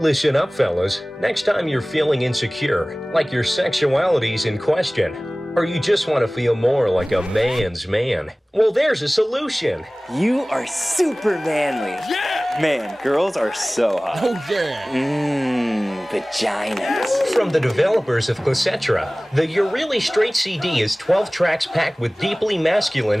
Listen up, fellas. Next time you're feeling insecure, like your sexuality's in question, or you just want to feel more like a man's man, well, there's a solution. You are super manly. Yeah! Man, girls are so hot. Oh, yeah. Mmm, vaginas. From the developers of Closetra, the You're Really Straight CD is 12 tracks packed with deeply masculine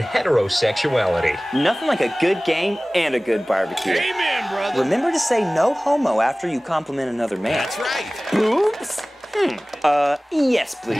heterosexuality. Nothing like a good game and a good barbecue. Amen, brother. Remember to say no homo after you compliment another man. That's right. Boobs? Hmm. Uh, yes, please.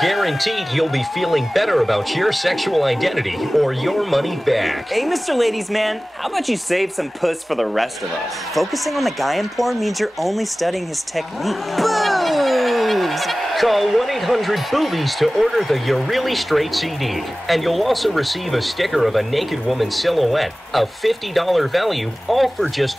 Guaranteed you'll be feeling better about your sexual identity or your money back. Hey, Mr. Ladies Man, how about you save some puss for the rest of us? Focusing on the guy in porn means you're only studying his technique. Boobs! Call 1 800 Boobies to order the You're Really Straight CD. And you'll also receive a sticker of a naked woman silhouette, a $50 value, all for just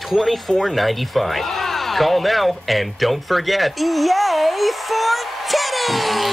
$24.95. Call now and don't forget. Yay for titties!